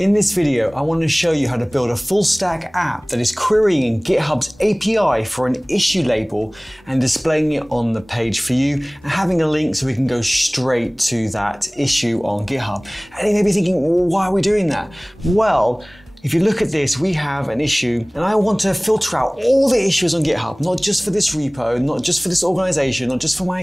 In this video, I want to show you how to build a full stack app that is querying GitHub's API for an issue label and displaying it on the page for you and having a link so we can go straight to that issue on GitHub. And you may be thinking, well, why are we doing that? Well, if you look at this, we have an issue and I want to filter out all the issues on GitHub, not just for this repo, not just for this organization, not just for my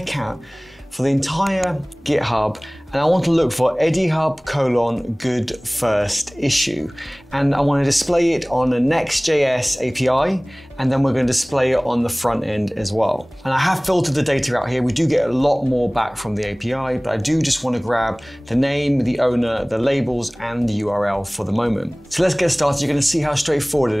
account, for the entire GitHub and I want to look for EddieHub colon good first issue. And I want to display it on a Next.js API, and then we're going to display it on the front end as well. And I have filtered the data out here. We do get a lot more back from the API, but I do just want to grab the name, the owner, the labels, and the URL for the moment. So let's get started. You're going to see how straightforward it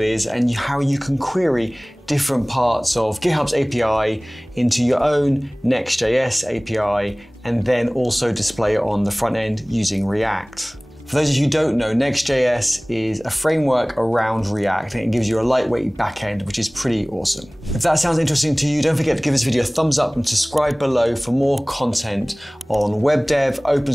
is and how you can query different parts of GitHub's API into your own Next.js API and then also display it on the front end using React. For those of you who don't know, Next.js is a framework around React and it gives you a lightweight backend, which is pretty awesome. If that sounds interesting to you, don't forget to give this video a thumbs up and subscribe below for more content on web dev, open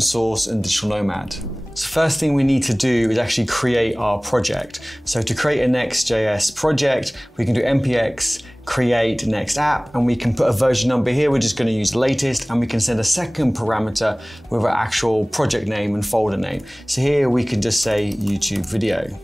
source, and digital nomad. So first thing we need to do is actually create our project. So to create a Next.js project, we can do npx create next app and we can put a version number here. We're just going to use latest and we can send a second parameter with our actual project name and folder name. So here we can just say YouTube video.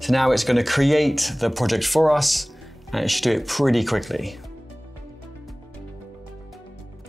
So now it's going to create the project for us and it should do it pretty quickly.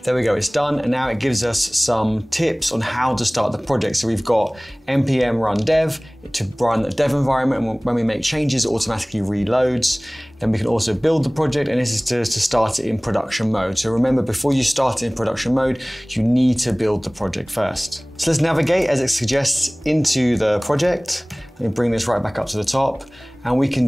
There we go, it's done. And now it gives us some tips on how to start the project. So we've got npm run dev to run a dev environment. And when we make changes, it automatically reloads. Then we can also build the project and this is to, to start it in production mode. So remember, before you start it in production mode, you need to build the project first. So let's navigate as it suggests into the project. Me bring this right back up to the top and we can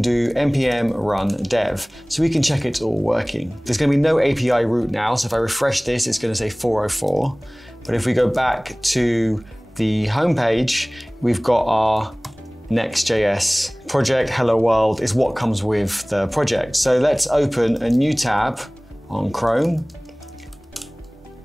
do npm run dev. So we can check it's all working. There's gonna be no API root now. So if I refresh this, it's gonna say 404. But if we go back to the home page, we've got our Next.js project, hello world is what comes with the project. So let's open a new tab on Chrome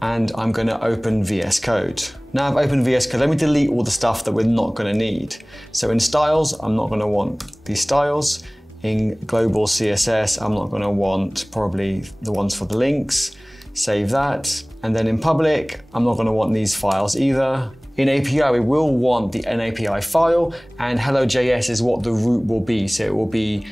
and I'm gonna open VS Code. Now I've opened VS Code, let me delete all the stuff that we're not gonna need. So in styles, I'm not gonna want these styles. In global CSS, I'm not gonna want probably the ones for the links. Save that. And then in public, I'm not gonna want these files either. In API, we will want the NAPI file and hello.js is what the root will be. So it will be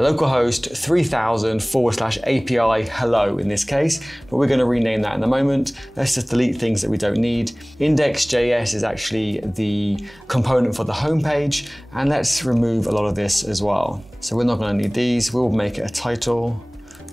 localhost 3000 forward slash API hello in this case, but we're gonna rename that in a moment. Let's just delete things that we don't need. Index.js is actually the component for the homepage, and let's remove a lot of this as well. So we're not gonna need these. We'll make it a title.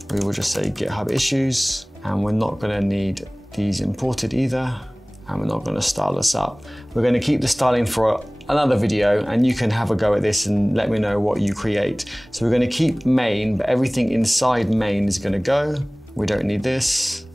We will just say GitHub issues, and we're not gonna need these imported either and we're not gonna style this up. We're gonna keep the styling for another video and you can have a go at this and let me know what you create. So we're gonna keep main, but everything inside main is gonna go. We don't need this.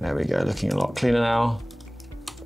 There we go, looking a lot cleaner now.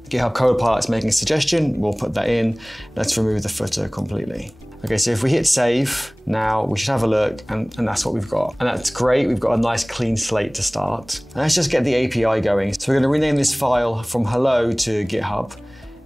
GitHub Copilot's making a suggestion, we'll put that in. Let's remove the footer completely. Okay, so if we hit save, now we should have a look and, and, that's what we've got. And that's great, we've got a nice clean slate to start. And let's just get the API going. So we're gonna rename this file from hello to GitHub.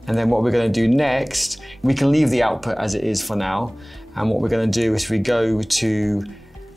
And then what we're gonna do next, we can leave the output as it is for now. And what we're gonna do is we go to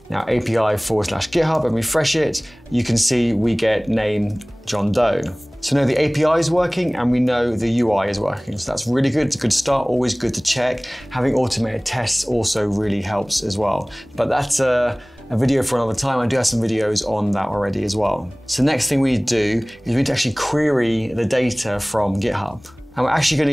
now API forward slash GitHub and refresh it, you can see we get name John Doe. So now the API is working and we know the UI is working. So that's really good. It's a good start, always good to check. Having automated tests also really helps as well. But that's a, a video for another time. I do have some videos on that already as well. So next thing we do is we need to actually query the data from GitHub. And we're actually gonna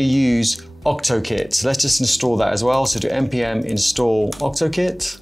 use OctoKit. So let's just install that as well. So do npm install OctoKit.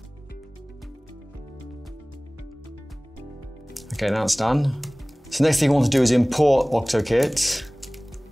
Okay, now it's done. So next thing we want to do is import OctoKit.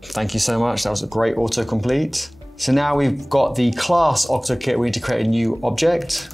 Thank you so much, that was a great autocomplete. So now we've got the class OctoKit, we need to create a new object.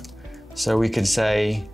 So we could say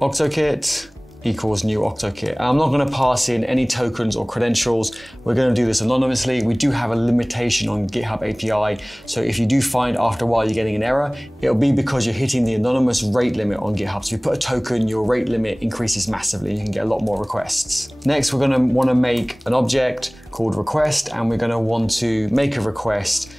OctoKit equals new OctoKit. I'm not gonna pass in any tokens or credentials. We're gonna do this anonymously. We do have a limitation on GitHub API. So if you do find after a while you're getting an error, it'll be because you're hitting the anonymous rate limit on GitHub. So if you put a token, your rate limit increases massively. You can get a lot more requests. Next, we're gonna wanna make an object called request, and we're gonna want to make a request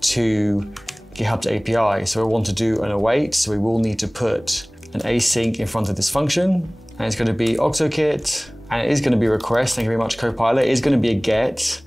to GitHub's API. So we want to do an await, so we will need to put an async in front of this function, and it's going to be OctoKit, and it is going to be request. Thank you very much, Copilot. It is going to be a get.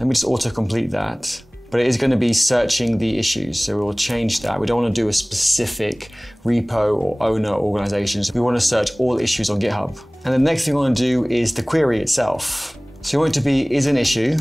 Let me just auto-complete that. But it is going to be searching the issues. So we'll change that. We don't want to do a specific repo or owner organizations. We want to search all issues on GitHub. And the next thing we want to do is the query itself. So we want it to be is an issue,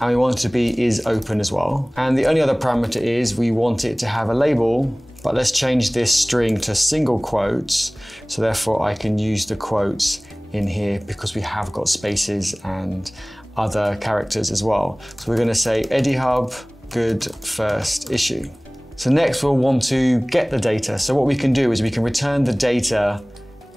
and we want it to be is open as well. And the only other parameter is we want it to have a label, but let's change this string to single quotes. So therefore I can use the quotes in here because we have got spaces and other characters as well. So we're gonna say EddieHub, good first issue. So next we'll want to get the data. So what we can do is we can return the data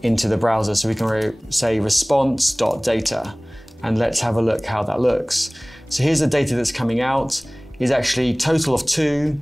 into the browser. So we can re say response.data and let's have a look how that looks. So here's the data that's coming out is actually total of two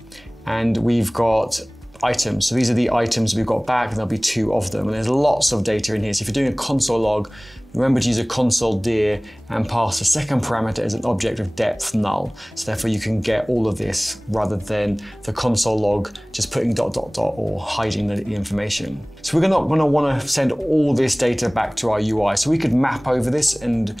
and we've got items. So these are the items we've got back and there'll be two of them. And there's lots of data in here. So if you're doing a console log, remember to use a console dir and pass the second parameter as an object of depth null. So therefore you can get all of this rather than the console log just putting dot dot dot or hiding the, information. So we're not gonna wanna send all this data back to our UI. So we could map over this and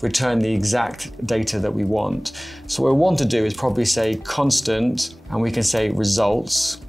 return the exact data that we want. So what we want to do is probably say constant and we can say results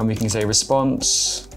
and we can say response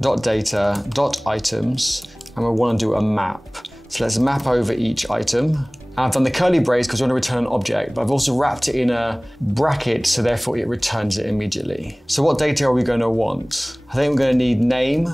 dot data dot items and we want to do a map. So let's map over each item. I've done the curly brace because we want to return an object, but I've also wrapped it in a bracket, so therefore it returns it immediately. So what data are we going to want? I think we're going to need name,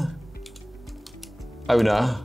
owner,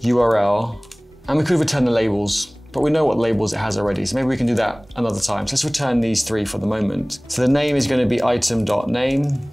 URL, and we could return the labels but we know what labels it has already, so maybe we can do that another time. So let's return these three for the moment. So the name is going to be item.name,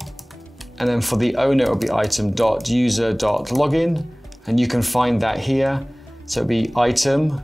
and then for the owner it'll be item.user.login, and you can find that here. So it'll be item,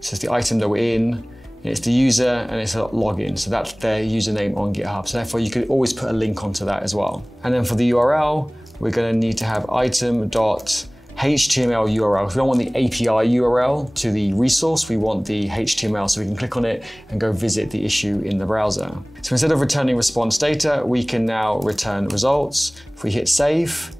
so it's the item that we're in, it's the user and it's a login. So that's their username on GitHub. So therefore you could always put a link onto that as well. And then for the URL, we're going to need to have item dot HTML URL. If we don't want the API URL to the resource, we want the HTML so we can click on it and go visit the issue in the browser. So instead of returning response data, we can now return results. If we hit save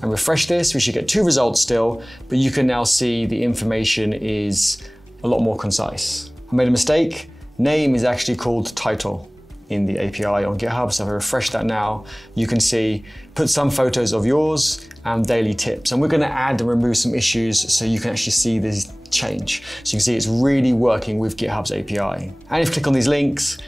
and refresh this, we should get two results still, but you can now see the information is a lot more concise. I made a mistake. Name is actually called title in the API on GitHub. So if I refresh that now, you can see, put some photos of yours and daily tips. And we're gonna add and remove some issues so you can actually see this change. So you can see it's really working with GitHub's API. And if you click on these links,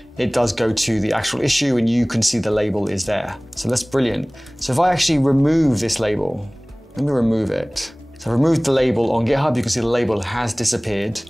it does go to the actual issue and you can see the label is there. So that's brilliant. So if I actually remove this label, let me remove it. So I removed the label on GitHub, you can see the label has disappeared.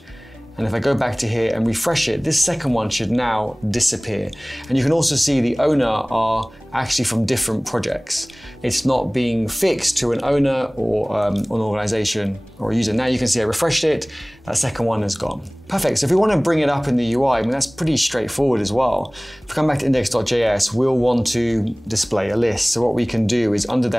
And if I go back to here and refresh it, this second one should now disappear. And you can also see the owner are actually from different projects. It's not being fixed to an owner or um, an organization or a user. Now you can see I refreshed it, that second one has gone. Perfect, so if we want to bring it up in the UI, I mean, that's pretty straightforward as well. If we come back to index.js, we'll want to display a list. So what we can do is under the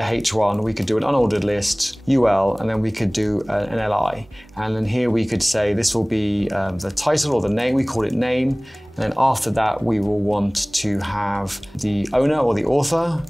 H1, we could do an unordered list, UL, and then we could do an LI. And then here we could say this will be um, the title or the name, we call it name, and then after that, we will want to have the owner or the author.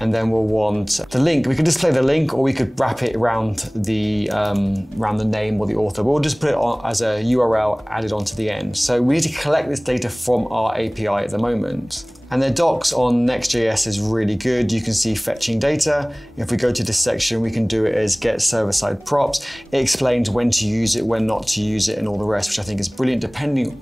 And then we'll want the link. We could display the link or we could wrap it around the, um, around the name or the author. We'll just put it on as a URL added onto the end. So we need to collect this data from our API at the moment. And the docs on Next.js is really good. You can see fetching data. If we go to this section, we can do it as get server-side props. It explains when to use it, when not to use it, and all the rest, which I think is brilliant depending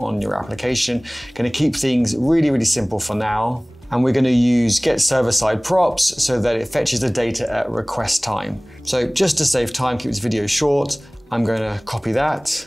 on your application. Gonna keep things really, really simple for now. And we're gonna use get server-side props so that it fetches the data at request time. So just to save time, keep this video short, I'm gonna copy that.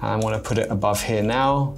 I'm gonna put it above here now,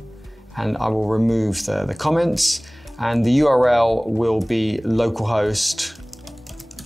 and I will remove the, the comments and the URL will be localhost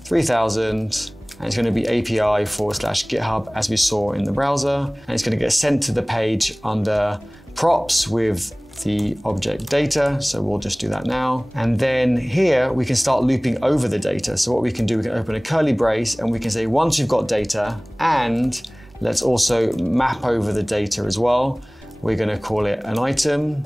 3000 and it's going to be API forward slash GitHub as we saw in the browser. And it's going to get sent to the page under props with the object data. So we'll just do that now. And then here we can start looping over the data. So what we can do, we can open a curly brace and we can say once you've got data and let's also map over the data as well. We're going to call it an item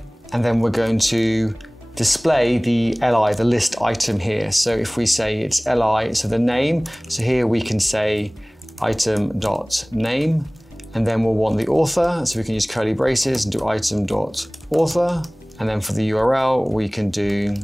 and then we're going to display the li, the list item here. So if we say it's li, so the name, so here we can say item dot name, and then we'll want the author, so we can use curly braces and do item dot author, And then for the URL, we can do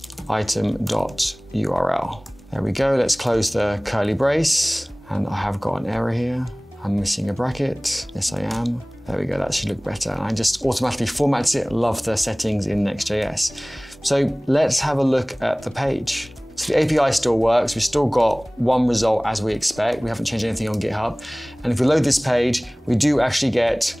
item dot URL. There we go, let's close the curly brace. And I have got an error here. I'm missing a bracket. Yes, I am. There we go, that should look better. I just automatically formats it. Love the settings in Next.js. So let's have a look at the page. So the API still works. We've still got one result as we expect. We haven't changed anything on GitHub. And if we load this page, we do actually get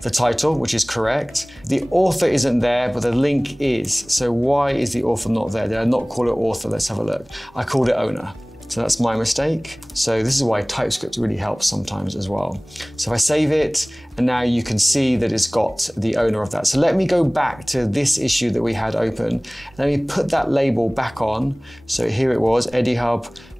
the title, which is correct. The author isn't there, but the link is. So why is the author not there? Did I not call it author? Let's have a look. I called it owner. So that's my mistake. So this is why TypeScript really helps sometimes as well. So if I save it, and now you can see that it's got the owner of that. So let me go back to this issue that we had open. Let me put that label back on. So here it was, EddieHub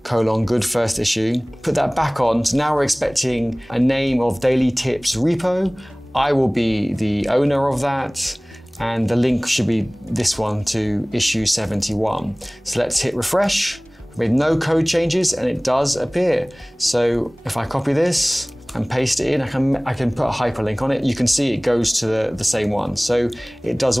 colon good first issue. Put that back on. So now we're expecting a name of daily tips repo. I will be the owner of that and the link should be this one to issue 71. So let's hit refresh with no code changes and it does appear. So if I copy this, and paste it in, I can, I can put a hyperlink on it. You can see it goes to the, the same one. So it does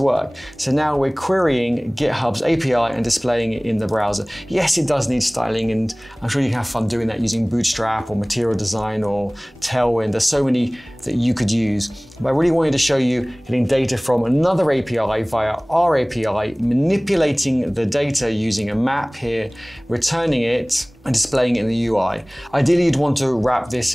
work. So now we're querying GitHub's API and displaying it in the browser. Yes, it does need styling and I'm sure you can have fun doing that using Bootstrap or Material Design or Tailwind. There's so many that you could use. But I really wanted to show you getting data from another API via our API, manipulating the data using a map here, returning it, and displaying it in the UI. Ideally, you'd want to wrap this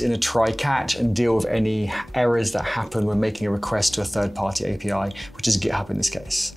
in a try catch and deal with any errors that happen when making a request to a third-party API, which is GitHub in this case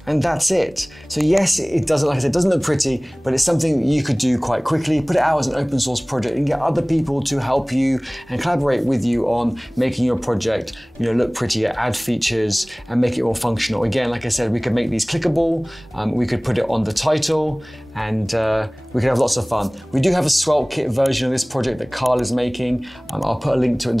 and that's it. So yes, it doesn't, like I said, doesn't look pretty, but it's something you could do quite quickly. Put it out as an open source project and get other people to help you and collaborate with you on making your project, you know, look prettier, add features, and make it more functional. Again, like I said, we could make these clickable. Um, we could put it on the title, and uh, we could have lots of fun. We do have a SvelteKit version of this project that Carl is making. Um, I'll put a link to it in the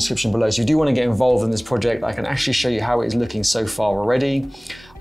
description below. So if you do want to get involved in this project, I can actually show you how it is looking so far already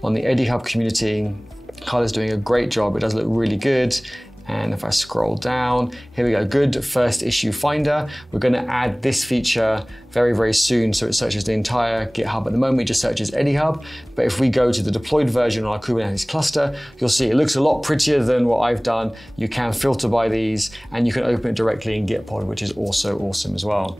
on the EddieHub community. Carl is doing a great job. It does look really good. And if I scroll down, here we go, good first issue finder. We're gonna add this feature very, very soon. So it searches the entire GitHub. At the moment, it just searches EddieHub. But if we go to the deployed version on our Kubernetes cluster, you'll see it looks a lot prettier than what I've done. You can filter by these and you can open it directly in Gitpod, which is also awesome as well.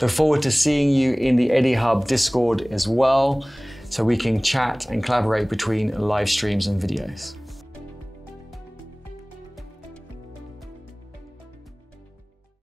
Look forward to seeing you in the EddieHub Discord as well so we can chat and collaborate between live streams and videos.